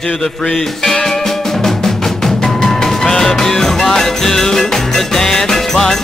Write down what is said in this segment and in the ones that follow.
the freeze. Well, if you wanna do the dance, it's fun.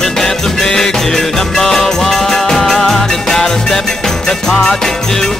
The dance will make you number one. It's not a step that's hard to do.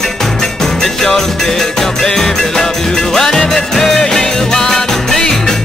It's sure to make your baby love you. And if it's her you wanna please,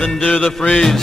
then do the freeze.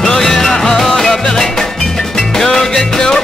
Go get a hold of Billy. Go get Joe.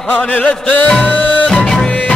honey, let's do the freeze.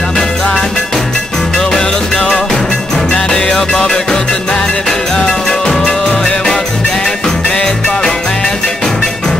Summer sun, the winter snow. 90 above it goes to 90 below. It was a dance made for romance.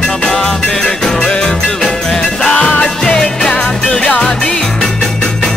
Come on, baby, go into a trance. Ah, shake down to your knees.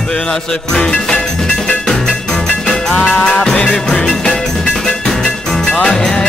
Then I say freeze. Ah, baby, freeze. Oh, yeah,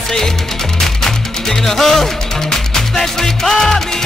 safe. A hole that's for me.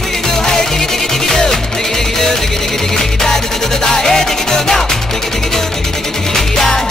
Diggy do, hey, diggy diggy diggy do, diggy diggy do, diggy diggy diggy diggy die, diggy do now, diggy diggy do, diggy diggy diggy die.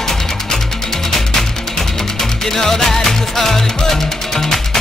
You know that it was hard to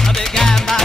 a big guy box,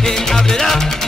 he covered it up.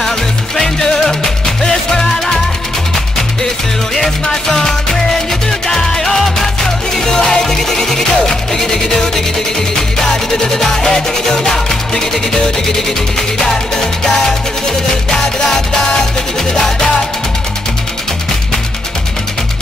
Now listen, stranger, where I lie. He said, oh yes, my son,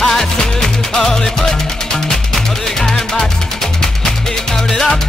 I said, oh, they put a big iron box, he covered it up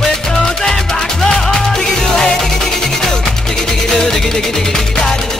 with stones and rocks, oh, diggy do, hey diggy diggy diggy do, diggy diggy do, diggy diggy diggy da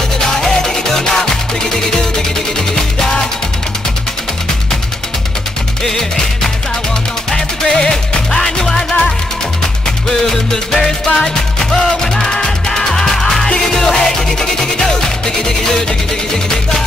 girl in this very spot. Oh, when I die, diggy do, hey, diggy diggy diggy do, diggy diggy do, diggy diggy diggy diggy.